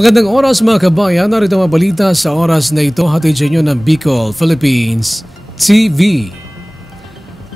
Magandang oras mga kabayan, narito mga balita sa oras na ito hatid sa inyo ng Bicol, Philippines TV.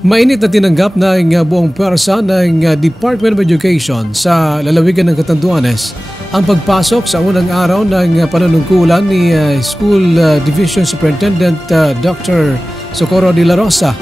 Mainit na tinanggap ng uh, buong pwersa ng uh, Department of Education sa lalawigan ng Catanduanes ang pagpasok sa unang araw ng uh, panunungkulan ni School Division Superintendent Dr. Socorro de la Rosa.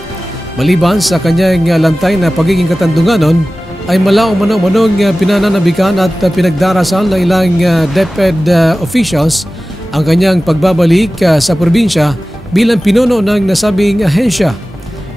Maliban sa kanyang lantay na pagiging katandunganon, ay malao manong pinananabikan at pinagdarasal ng ilang DepEd officials ang kanyang pagbabalik sa probinsya bilang pinuno ng nasabing ahensya.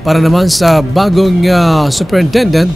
Para naman sa bagong uh, superintendent,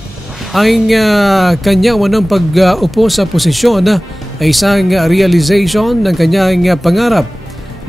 ang uh, kanya wanang pag-upo sa posisyon ay isang realization ng kanyang pangarap.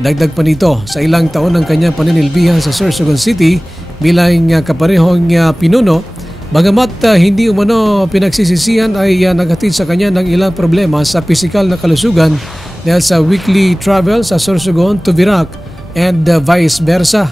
Dagdag pa nito sa ilang taon ng kanyang paninilbihan sa Sorsogon City bilang kaparehong pinuno, bagamat uh, hindi umano pinagsisisihan ay uh, naghatid sa kanya ng ilang problema sa pisikal na kalusugan dahil sa weekly travel sa Sorsogon to Virac and uh, vice versa.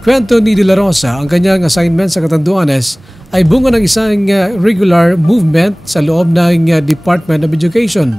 Kwento ni De La Rosa, ang kanyang assignment sa Catanduanes ay bunga ng isang uh, regular movement sa loob ng uh, Department of Education.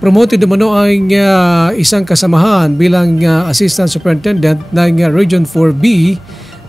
Promoted umano ang uh, isang kasamahan bilang Assistant Superintendent ng Region 4B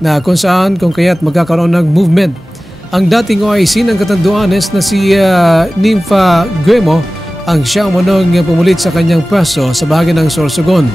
na kung saan kung kaya't magkakaroon ng movement. Ang dating OIC ng Catanduanes na si uh, Nympha Guemo ang siya umunong pumulit sa kanyang pwesto sa bahagi ng Sorsogon.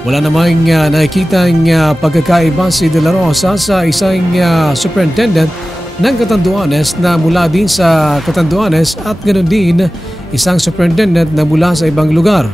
Wala namang uh, nakikita ang uh, pagkakaiba si De La Rosa sa isang uh, superintendent ng Catanduanes na mula din sa Catanduanes at ganoon din isang superintendent na mula sa ibang lugar.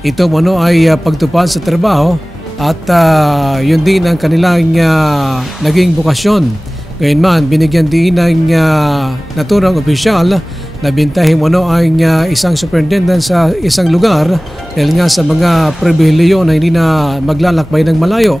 Ito mano ay uh, pagtupad sa trabaho at uh, yun din ang kanilang uh, naging bukasyon. Gayunman, binigyan din ng uh, naturang opisyal na bintahin mo no ang uh, isang superintendent sa isang lugar dahil nga sa mga pribileyo na hindi na maglalakbay ng malayo.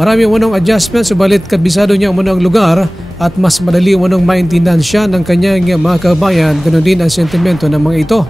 Marami umunong adjustment subalit kabisado niya umunong ang lugar at mas madali umunong maintindihan siya ng kanyang mga kabayan. Ganon din ang sentimento ng mga ito.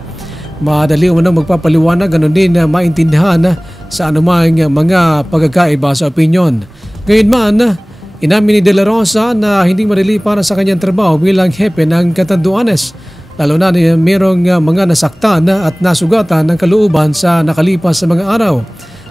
Madali umunong magpapaliwanag, ganon din na maintindihan sa anumang mga pagkakaiba sa opinion. Gayunman, inamin ni De La Rosa na hindi madali para sa kanyang trabaho bilang hepe ng Catanduanes lalo na na mayroong uh, mga nasaktan at nasugatan ng kalooban sa nakalipas sa mga araw.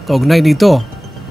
Kaugnay nito,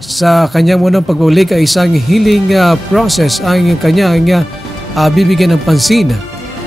sa kanya munang pagbalik ay isang healing uh, process ang kanyang uh, bibigyan ng pansin.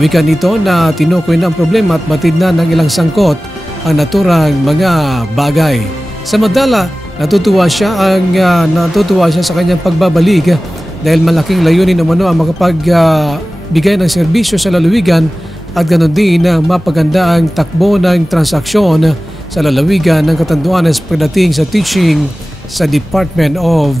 Wika nito na tinukoy ng problema at matid na ng ilang sangkot ang naturang mga bagay. Sa madala, natutuwa siya ang natutuwa siya sa kanyang pagbabalik dahil malaking layunin umano ang makapagbigay uh, ng serbisyo sa lalawigan at ganoon din na mapaganda ang takbo ng transaksyon sa lalawigan ng Katanduanes pagdating sa teaching sa Department of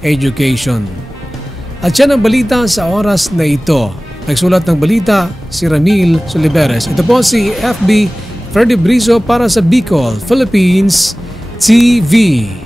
Education. At yan ang balita sa oras na ito. Nagsulat ng balita si Ramil Soliveres. Ito po si FB Freddy Brizo para sa Bicol, Philippines TV.